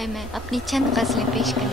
में मैं अपनी चंद फ़सलें पेश करने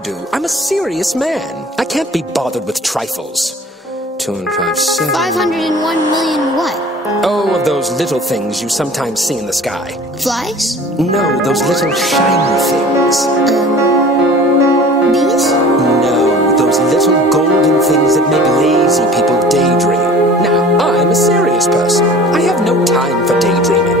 things you sometimes see in the sky. Flies? No, those little shiny things. Um, Bees? No, those little golden things that make lazy people daydream. Now, I'm a serious person. I have no time for daydreaming.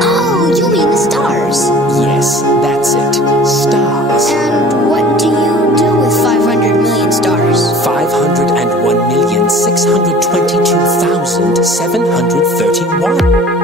Oh, you mean the stars. Yes, that's it. Stars. And what do you do with 500 million stars? 501,622,731.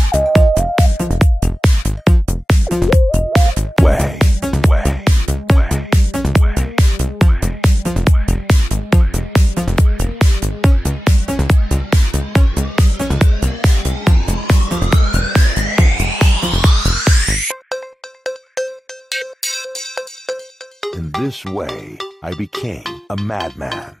This way, I became a madman.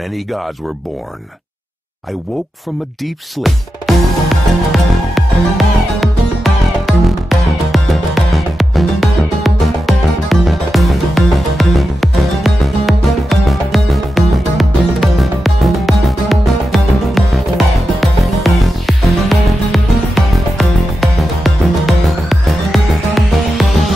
Many gods were born, I woke from a deep sleep.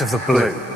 Out of the blue.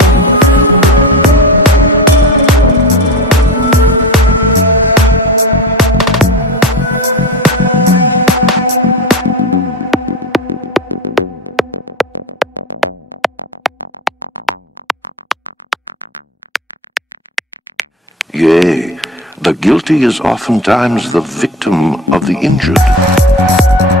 Guilty is oftentimes the victim of the injured.